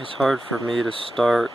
it's hard for me to start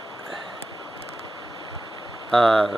uh,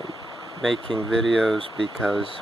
making videos because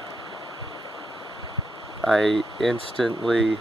I instantly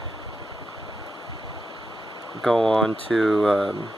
go on to um,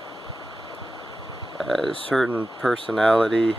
a certain personality.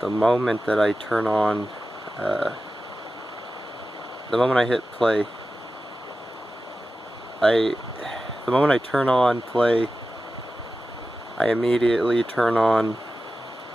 The moment that I turn on uh, the moment I hit play I the moment I turn on play I immediately turn on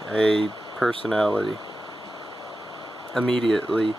a personality immediately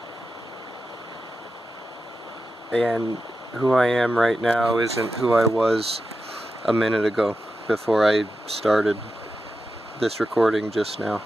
and who I am right now isn't who I was a minute ago before I started this recording just now.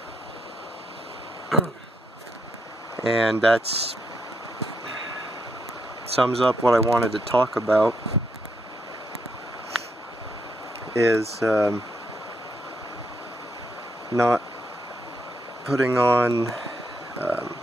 and that's sums up what I wanted to talk about is um, not putting on um,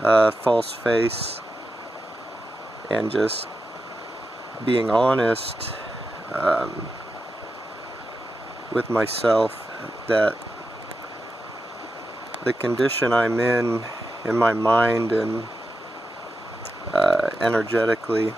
a false face and just being honest um, with myself that the condition I'm in in my mind and uh, energetically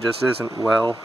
just isn't well.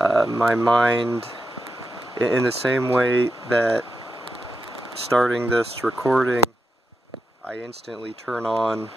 Uh, my mind, in the same way that starting this recording, I instantly turn on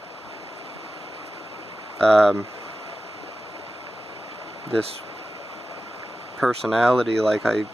um, this personality like I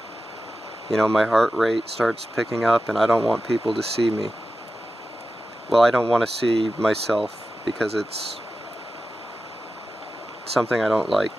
you know my heart rate starts picking up and I don't want people to see me. Well I don't want to see myself because it's something I don't like.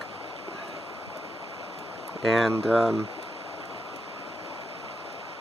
And um,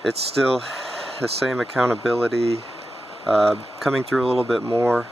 it's still the same accountability uh, coming through a little bit more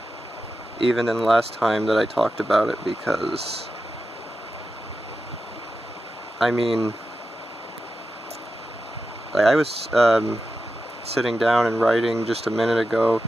even than last time that I talked about it because I mean like I was um, sitting down and writing just a minute ago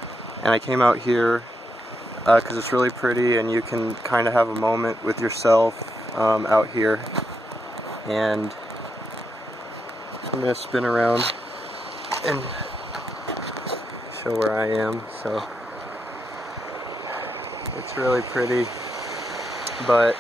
and I came out here because uh, it's really pretty and you can kind of have a moment with yourself um, out here. And I'm gonna spin around and show where I am so it's really pretty, but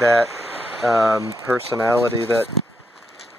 that um, personality that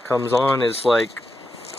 comes on is like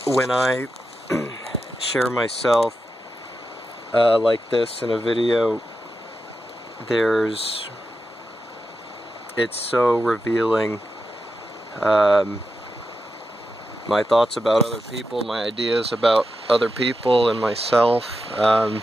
when I share myself uh, like this in a video, there's it's so revealing. Um, my thoughts about other people, my ideas about other people and myself. Um,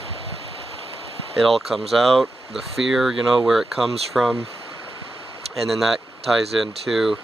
it all comes out, the fear, you know, where it comes from, and then that ties into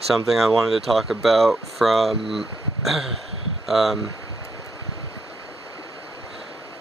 something I wanted to talk about from um,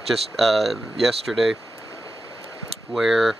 just uh, yesterday, where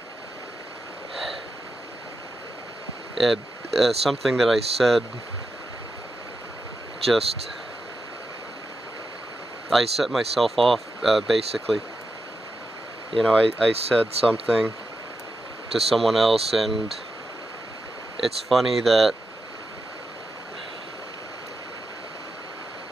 it, uh, something that I said just I set myself off uh, basically. You know, I, I said something to someone else and it's funny that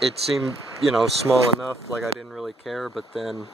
it seemed, you know, small enough, like I didn't really care, but then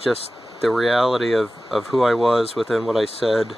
just the reality of, of who I was within what I said,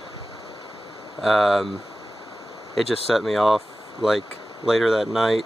um, it just set me off, like, later that night,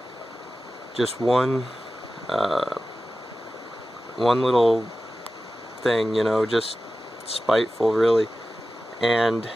just one, uh, one little thing, you know, just spiteful, really. And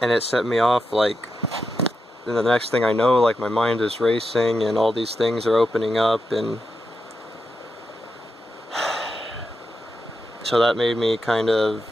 and it set me off like and the next thing I know like my mind is racing and all these things are opening up and so that made me kind of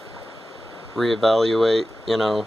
reevaluate you know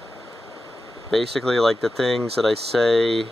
basically like the things that I say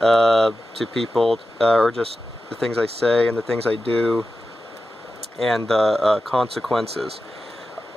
uh, to people uh, or just the things I say and the things I do and the uh, consequences.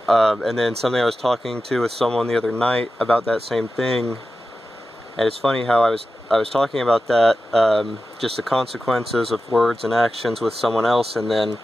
Um, and then something I was talking to with someone the other night about that same thing, and it's funny how I was I was talking about that, um, just the consequences of words and actions with someone else, and then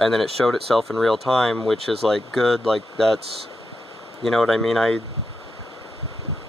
and then it showed itself in real time, which is like good, like that's You know what I mean? I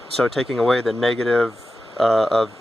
so taking away the negative uh, of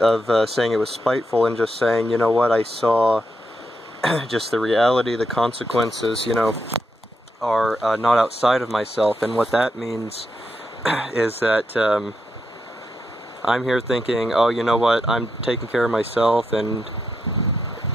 of uh, saying it was spiteful and just saying, you know what, I saw just the reality, the consequences, you know, are uh, not outside of myself. And what that means is that um, I'm here thinking, oh, you know what, I'm taking care of myself, and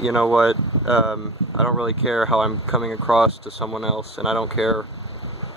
you know what, um, I don't really care how I'm coming across to someone else, and I don't care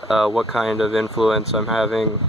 uh, what kind of influence I'm having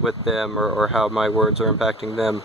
with them or, or how my words are impacting them.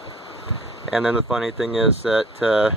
And then the funny thing is that uh,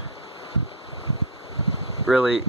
really,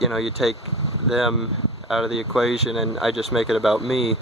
you know, you take them out of the equation and I just make it about me.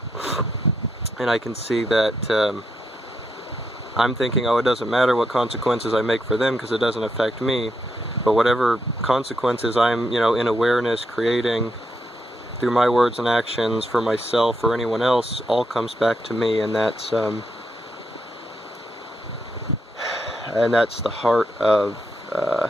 And I can see that um, I'm thinking, oh, it doesn't matter what consequences I make for them because it doesn't affect me. But whatever consequences I'm, you know, in awareness creating through my words and actions for myself or anyone else all comes back to me and that's um, and that's the heart of uh,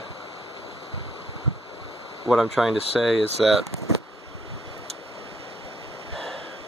what I'm trying to say is that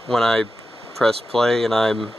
when I press play and I'm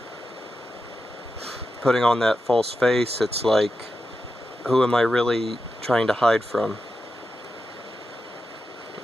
putting on that false face, it's like, who am I really trying to hide from?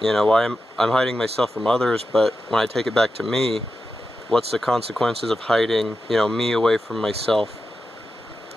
You know, I'm I'm hiding myself from others, but when I take it back to me, what's the consequences of hiding, you know, me away from myself?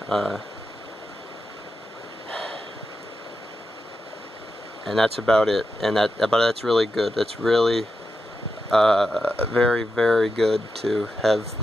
Uh, and that's about it. And that, but that's really good. That's really uh, very, very good to have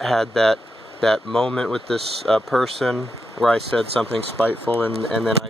had that that moment with this uh, person where I said something spiteful, and and then I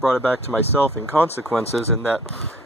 brought it back to myself in consequences, and that,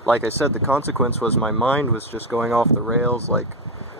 like I said, the consequence was my mind was just going off the rails. Like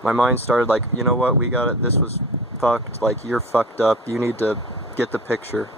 my mind started like, you know what, we got it. This was fucked. Like you're fucked up. You need to get the picture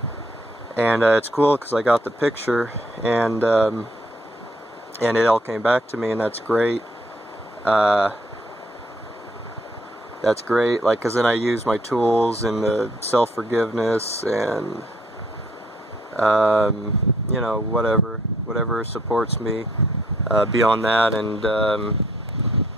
and uh, it's cool because I got the picture and um, and it all came back to me and that's great uh, that's great like because then I use my tools and the self-forgiveness and um, you know whatever whatever supports me uh, beyond that and um,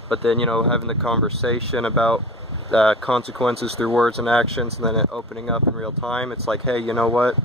but then you know having the conversation about uh, consequences through words and actions and then it opening up in real time it's like hey you know what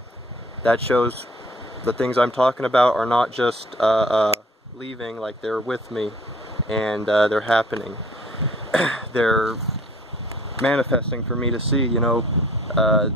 that shows the things I'm talking about are not just uh, uh, leaving, like they're with me and uh, they're happening. they're manifesting for me to see, you know, uh,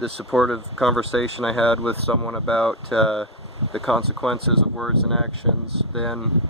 the supportive conversation I had with someone about uh, the consequences of words and actions then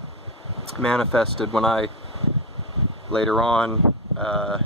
manifested when I later on uh,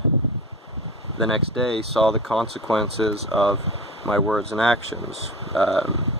the next day saw the consequences of my words and actions. Um,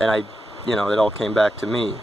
and I, you know, it all came back to me.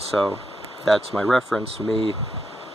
So that's my reference, me,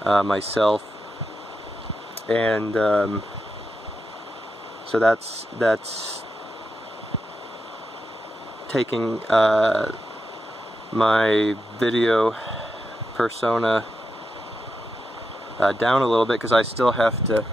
uh, myself, and um, so that's that's taking uh, my video persona uh, down a little bit because I still have to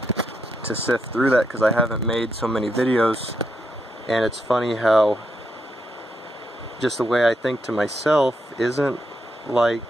to sift through that because I haven't made so many videos. And it's funny how just the way I think to myself isn't like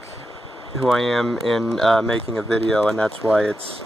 who I am in uh, making a video and that's why it's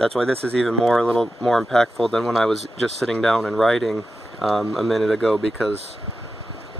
that's why this is even more a little more impactful than when I was just sitting down and writing um, a minute ago because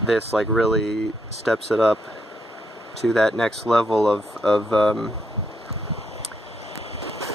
this like really steps it up to that next level of, of um,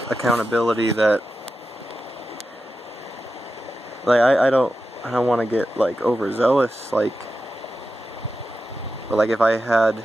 accountability that like I, I don't I don't want to get like overzealous like but like if I had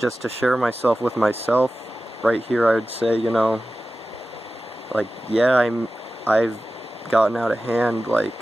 just to share myself with myself right here I would say you know like yeah I'm I've gotten out of hand like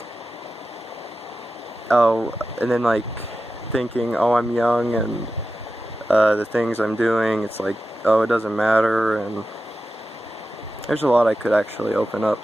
oh and then like thinking oh I'm young and uh, the things I'm doing it's like oh it doesn't matter and there's a lot I could actually open up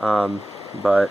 um, but,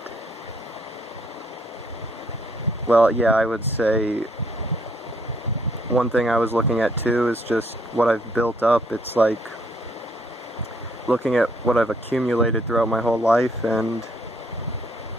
well, yeah, I would say one thing I was looking at too is just what I've built up. It's like looking at what I've accumulated throughout my whole life and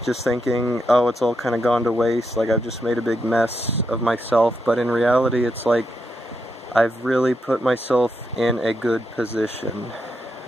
just thinking, oh, it's all kind of gone to waste. Like I've just made a big mess of myself. But in reality, it's like I've really put myself in a good position.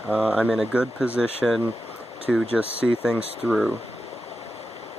Uh, I'm in a good position to just see things through.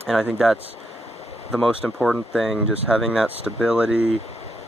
And I think that's the most important thing, just having that stability,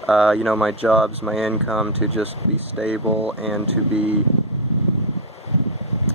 uh, you know, my jobs, my income to just be stable and to be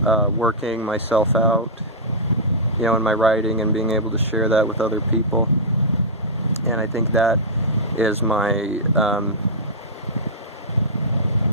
uh, working myself out, you know, in my writing and being able to share that with other people. And I think that is my, um,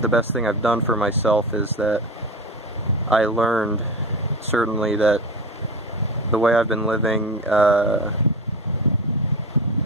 the best thing I've done for myself is that I learned certainly that the way I've been living, uh,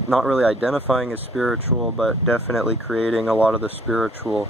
not really identifying as spiritual, but definitely creating a lot of the spiritual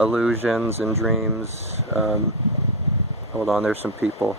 illusions and dreams. Um, hold on, there's some people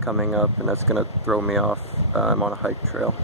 coming up, and that's to throw me off. Uh, I'm on a hike trail.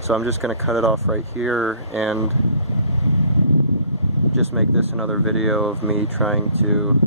So I'm just to cut it off right here and just make this another video of me trying to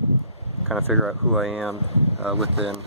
kind of figure out who I am uh, within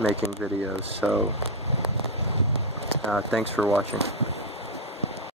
making videos. So uh, thanks for watching.